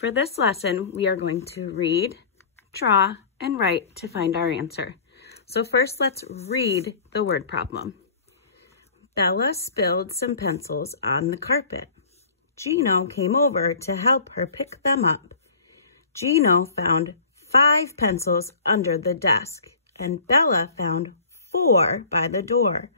For this lesson, we are going to read, draw, and write to find our answer. So first, let's read the word problem. Bella spilled some pencils on the carpet. Gino came over to help her pick them up. Gino found five pencils under the desk, and Bella found four by the door.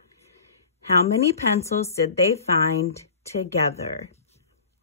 How many pencils did they find together?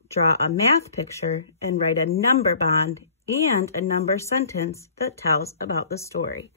Draw a math picture and write a number bond and a number sentence that tells about the story.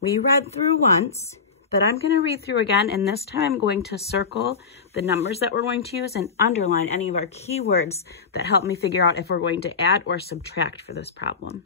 We read through once, but I'm going to read through again, and this time I'm going to circle the numbers that we're going to use and underline any of our keywords that help me figure out if we're going to add or subtract for this problem.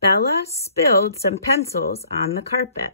Bella spilled some pencils on the carpet.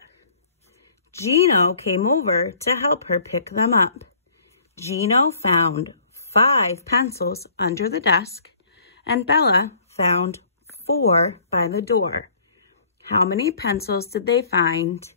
Gino came over to help her pick them up. Gino found five pencils under the desk and Bella found four by the door. How many pencils did they find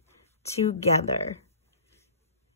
together.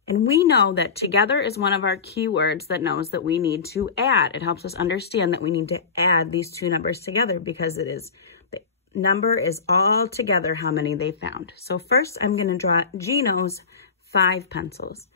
And we know that together is one of our keywords that knows that we need to add. It helps us understand that we need to add these two numbers together because it is the number is all together how many they found. So first I'm going to draw Gino's five pencils.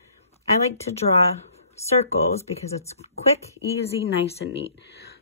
I like to draw circles because it's quick, easy, nice, and neat.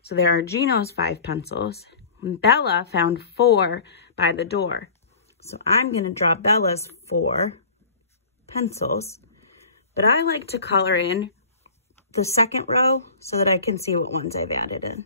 So there are Gino's five pencils. Bella found four by the door. So I'm going to draw Bella's four pencils, but I like to color in the second row so that I can see what ones I've added in.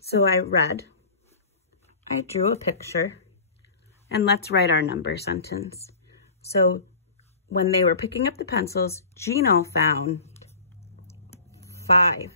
So I read, I drew a picture, and let's write our number sentence. So when they were picking up the pencils, Gino found five.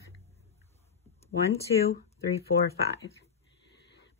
One, two, three, four, five.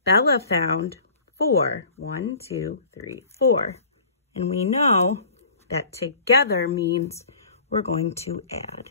Bella found four. One, two, three, four. And we know that together means we're going to add.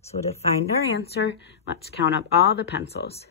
So to find our answer, let's count up all the pencils.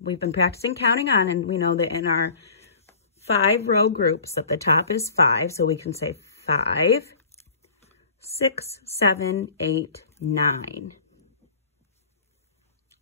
We've been practicing counting on and we know that in our five row groups that the top is five. So we can say five, six, seven, eight, nine.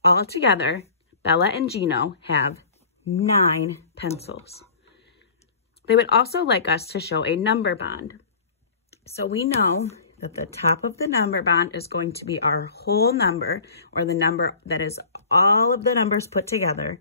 All together, Bella and Gino have nine pencils. They would also like us to show a number bond. So we know that the top of the number bond is going to be our whole number or the number that is all of the numbers put together.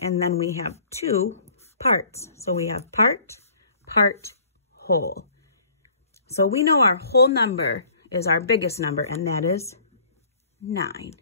And then we have two parts. So we have part, part, whole. So we know our whole number is our biggest number and that is nine.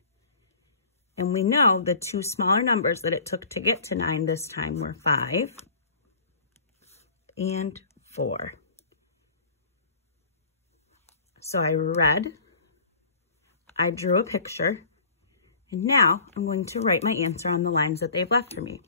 And we know the two smaller numbers that it took to get to 9 this time were 5 and 4. So I read, I drew a picture, and now I'm going to write my answer on the lines that they've left for me.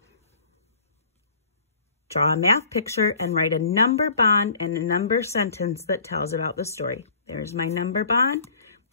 Draw a math picture and write a number bond and a number sentence that tells about the story. There's my number bond.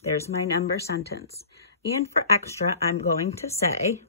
There's my number sentence. And for extra, I'm going to say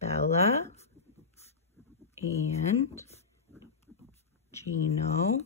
Bella and Gino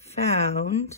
found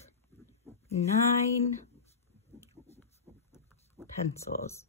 nine pencils.